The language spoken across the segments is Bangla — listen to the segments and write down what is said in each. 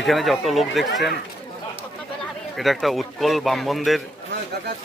এখানে যত লোক দেখছেন, এটা একটা উৎকল ব্রাহ্মণদের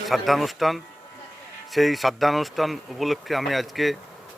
শ্রাদ্ধানুষ্ঠান। সেই শ্রাদ্ধানুষ্ঠান উপলক্ষে আমি আজকে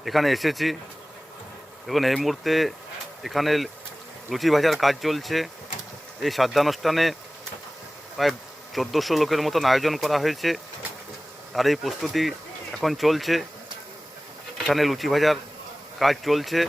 এখানে এসেছি। এবং এই মুহূর্তে এখানে লুচি ভাজার কাজ চলছে। এই শ্রাদ্ধানুষ্ঠানে প্রায় চোদ্দোশো লোকের মতন আয়োজন করা হয়েছে। তার এই প্রস্তুতি এখন চলছে। এখানে লুচি ভাজার কাজ চলছে।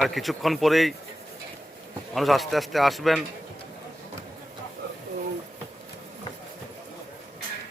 আর কিছুক্ষণ পরেই মানুষ আস্তে আস্তে আসবেন।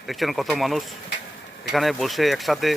দেখছেন কত মানুষ এখানে বসে একসাথে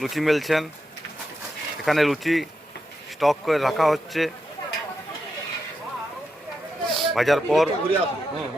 লুচি মেলছেন। এখানে লুচি স্টক করে রাখা হচ্ছে। ভাজার পর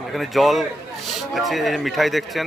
এখানে জল আছে মিঠাই দেখছেন।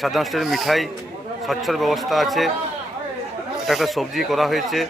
সাধারণ মিঠাই, স্বচ্ছর ব্যবস্থা আছে। এটা একটা সবজি করা হয়েছে।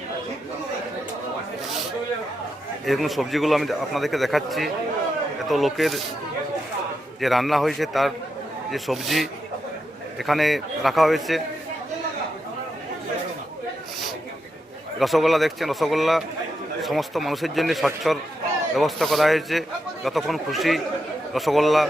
এরকম সবজিগুলো আমি আপনাদেরকে দেখাচ্ছি। এত লোকের যে রান্না হয়েছে, তার যে সবজি এখানে রাখা হয়েছে। রসগোল্লা দেখছেন? রসগোল্লা সমস্ত মানুষের জন্য স্বচ্ছর ব্যবস্থা করা হয়েছে। যতক্ষণ খুশি রসগোল্লা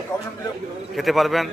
খেতে পারবেন।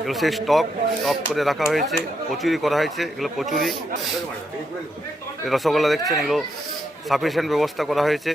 এগুলো সেই স্টক স্টক করে রাখা হয়েছে। কচুরি করা হয়েছে। এগুলো কচুরি। রসগোল্লা দেখছেন? এগুলো সাফিসিয়েন্ট ব্যবস্থা করা হয়েছে।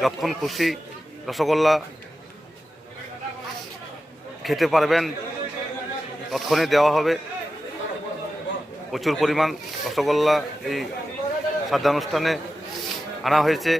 যতক্ষণ খুশি রসগোল্লা খেতে পারবেন তৎক্ষণে দেওয়া হবে। প্রচুর পরিমাণ রসগোল্লা এই শ্রাদ্ধানুষ্ঠানে আনা হয়েছে।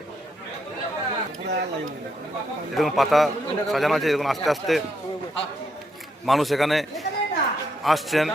এরকম পাতা সাজানো আছে এরকম আস্তে আস্তে মানুষ এখানে আসছেন।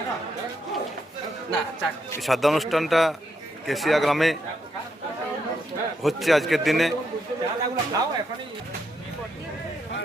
এই শ্রাদ্ধানুষ্ঠানটা কেশিয়া গ্রামে হচ্ছে আজকের দিনে।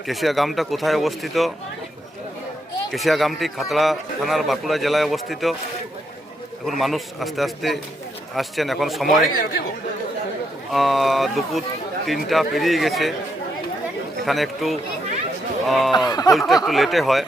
কেশিয়া গ্রামটা কোথায় অবস্থিত? কেশিয়া গ্রামটি খাতড়া থানার বাঁকুড়া জেলায় অবস্থিত। এখন মানুষ আস্তে আস্তে আসছেন। এখন সময় দুপুর তিনটা পেরিয়ে গেছে। এখানে একটু বলতে একটু লেটে হয়।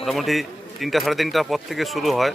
মোটামুটি তিনটা সাড়ে তিনটার পর থেকে শুরু হয়।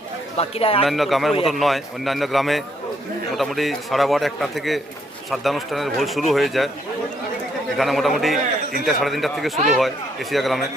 অন্যান্য গ্রামের মতন নয়। অন্যান্য গ্রামে মোটামুটি সাড়ে বারোটা একটা থেকে শ্রাদ্ধানুষ্ঠানের ভোজ শুরু হয়ে যায়। এখানে মোটামুটি তিনটা, সাড়ে তিনটার থেকে শুরু হয় এশিয়া গ্রামে।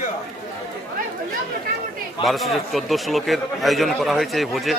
বারোশো চোদ্দোশো লোকের আয়োজন করা হয়েছে এই ভোজে।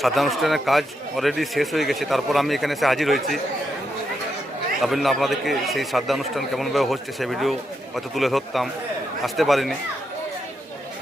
শ্রাদ্ধানুষ্ঠানের কাজ অলরেডি শেষ হয়ে গেছে, তারপর আমি এখানে এসে হাজির হয়েছি। তার জন্য আপনাদেরকে সেই শ্রাদ্ধানুষ্ঠান কেমনভাবে হচ্ছে সেই ভিডিও হয়তো তুলে ধরতাম, আসতে পারিনি।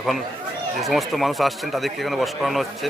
এখন যে সমস্ত মানুষ আসছেন তাদেরকে এখানে বস করানো হচ্ছে।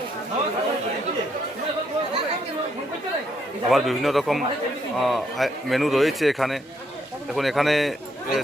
আবার বিভিন্ন রকম মেনু রয়েছে এখানে। দেখুন, এখানে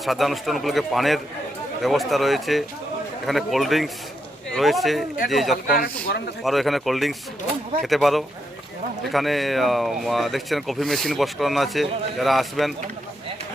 শ্রাদ্ধানুষ্ঠান উপলক্ষে পানের ব্যবস্থা রয়েছে। এখানে কোল্ড ড্রিঙ্কস রয়েছে, যে যতক্ষণ পারো এখানে কোল্ড ড্রিঙ্কস খেতে পারো। এখানে দেখছেন কফি মেশিন বস করানো আছে, যারা আসবেন,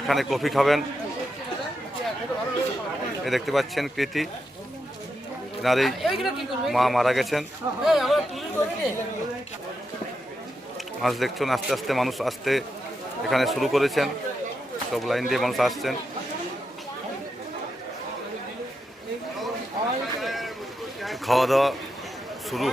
এখানে কফি খাবেন। এ, দেখতে পাচ্ছেন কৃতি। এই মা মারা গেছেন। মানুষ দেখছেন, আস্তে আস্তে মানুষ আসতে এখানে শুরু করেছেন। সব লাইন দিয়ে মানুষ আসছেন। খাওয়া দাওয়া শুরু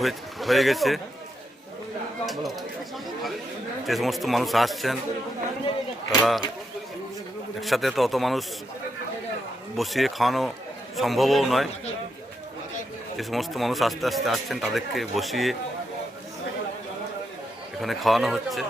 হয়ে গেছে। যে সমস্ত মানুষ আসছেন, তারা একসাথে তো অত মানুষ বসিয়ে খাওয়ানো সম্ভবও নয়। যে সমস্ত মানুষ আস্তে আস্তে আসছেন তাদেরকে বসিয়ে এখানে খাওয়ানো হচ্ছে।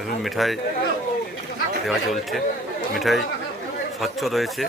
এবং মিঠাই দেওয়া চলছে। মিঠাই স্বচ্ছ রয়েছে।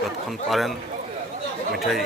যতক্ষণ পারেন মিঠাই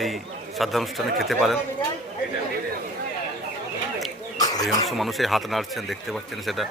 এই শ্রাদ্ধানুষ্ঠানে খেতে পারেন। অধিকাংশ মানুষই হাত নাড়ছেন, দেখতে পাচ্ছেন সেটা,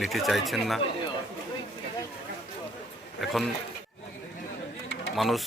নিতে চাইছেন না। এখন মানুষ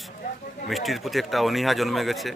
মিষ্টির প্রতি একটা অনীহা জন্মে গেছে।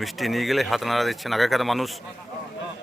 মিষ্টি নিয়ে গেলে হাত নাড়া দিচ্ছেন আগেকার মানুষ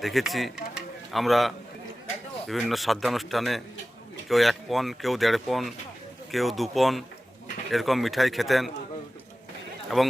দেখেছি আমরা বিভিন্ন শ্রাদ্ধানুষ্ঠানে কেউ এক পন কেউ দেড় পন কেউ দু পন এরকম মিঠাই খেতেন এবং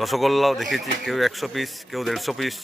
রসগোল্লাও দেখেছি কেউ একশো পিস কেউ দেড়শো পিস।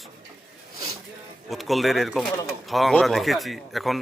উৎকলদের এরকম খাওয়া আমরা দেখেছি। এখন।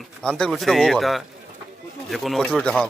এটা যে কোনো হ্যাঁ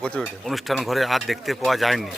অনুষ্ঠান ঘরে আর দেখতে পাওয়া যায়নি।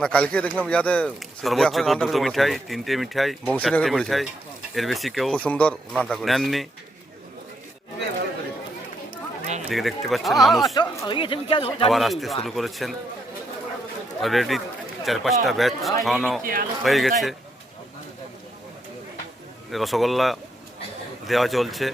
না কালকে দেখলাম ইয়াতে সর্বোচ্চ দুটো মিঠাই তিনটে মিঠাই বংশীনগর মিঠাই এর বেশি কেউ খুব সুন্দর করেছে। নেননি। এদিকে দেখতে পাচ্ছেন মানুষ আবার আসতে শুরু করেছেন। অলরেডি চার পাঁচটা ব্যাচ খাওয়ানো হয়ে গেছে। রসগোল্লা দেওয়া চলছে।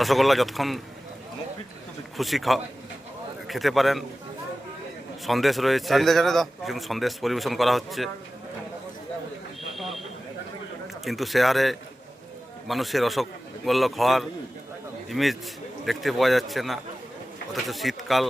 রসগোল্লা যতক্ষণ খুশি খা খেতে পারেন। সন্দেশ রয়েছে। সন্দেশ পরিবেশন করা হচ্ছে। কিন্তু সে হারে মানুষের রসগোল্লা খাওয়ার ইমেজ দেখতে পাওয়া যাচ্ছে না। অথচ শীতকাল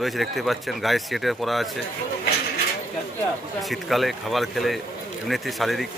রয়েছে দেখতে পাচ্ছেন গায়ে সোয়েটার পরা আছে। শীতকালে খাবার খেলে এমনিতেই শারীরিক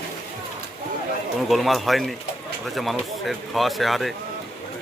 কোনো গোলমাল হয়নি। অথচ মানুষের খাওয়া সে হারে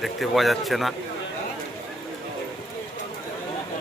দেখতে পাওয়া যাচ্ছে না।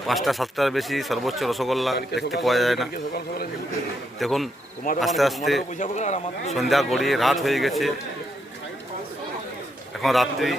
পাঁচটা, সাতটার বেশি সর্বোচ্চ রসগোল্লা দেখতে পাওয়া যায় না। দেখুন, আস্তে আস্তে সন্ধ্যা গড়িয়ে রাত হয়ে গেছে। এখন রাত্রি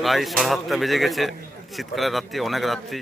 প্রায় সাড়ে সাতটা বেজে গেছে। শীতকালের রাত্রি, অনেক রাত্রি।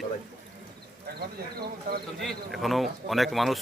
এখনও অনেক মানুষ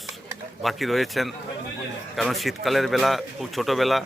বাকি রয়েছেন, কারণ শীতকালের বেলা, খুব ছোটোবেলা,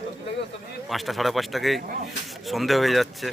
পাঁচটা, সাড়ে পাঁচটাকেই সন্ধে হয়ে যাচ্ছে।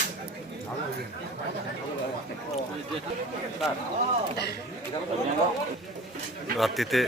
রাত্রিতে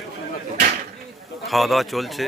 খাওয়া দাওয়া চলছে।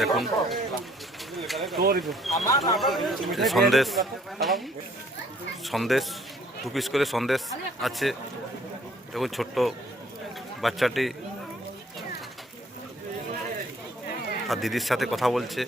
দেখুন। সন্দেশ সন্দেশ, দু পিস করে সন্দেশ আছে। দেখুন ছোট্ট বাচ্চাটি তার দিদির সাথে কথা বলছে।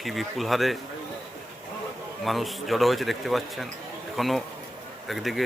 কি বিপুল হারে মানুষ জড়ো হয়েছে, দেখতে পাচ্ছেন। এখনও একদিকে,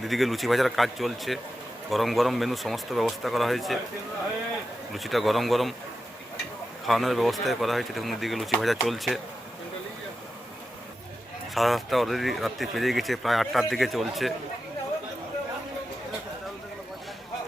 দিদিকে লুচি ভাজার কাজ চলছে। গরম গরম মেনু সমস্ত ব্যবস্থা করা হয়েছে। লুচিটা গরম গরম খাওয়ানোর ব্যবস্থায় করা হয়েছে। দেখুন দিকে লুচি ভাজা চলছে। সাড়ে সাতটা অলরেডি রাত্রি পেরিয়ে গেছে, প্রায় আটটার দিকে চলছে।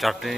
চাটনি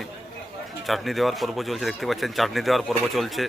চাটনি দেওয়ার পর্ব চলছে, দেখতে পাচ্ছেন, চাটনি দেওয়ার পর্ব চলছে।